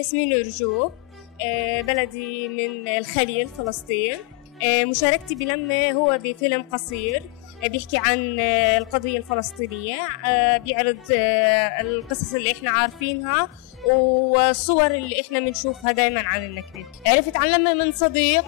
ياسمين رجوب آه، بلدي من الخليل فلسطين. آه، مشاركتي بلمة هو بفيلم قصير آه، بيحكي عن القضية الفلسطينية بيعرض القصص اللي إحنا عارفينها والصور اللي إحنا بنشوفها دائما عن النكبة عرفت عن لمة من صديق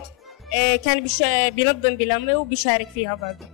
كان بينظم بلمة وبيشارك فيها برضه.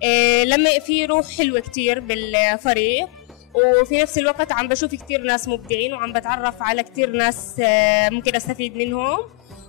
لما في روح حلوة كتير بالفريق. وفي نفس الوقت عم بشوف كثير ناس مبدعين وعم بتعرف على كثير ناس آه، ممكن أستفيد منهم.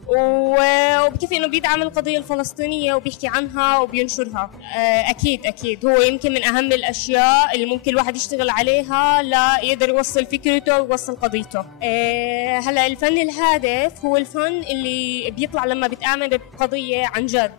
وبكيف إنه بيدعم القضية الفلسطينية وبيحكي عنها وبينشرها. آه، أكيد أكيد. هو يمكن من أهم الأشياء اللي ممكن الواحد يشتغل عليها ليقدر يوصل فكرته ويوصل قضيته. آه، هلا الفن الهادف هو الفن اللي بيطلع لما بتآمن بقضية عن جد.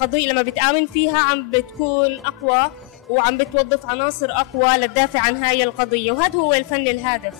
قضية لما بتآمن فيها عم بتكون أقوى. وعم بتوظف عناصر أقوى للدافع عن هاي القضية وهذا هو الفن الهادف.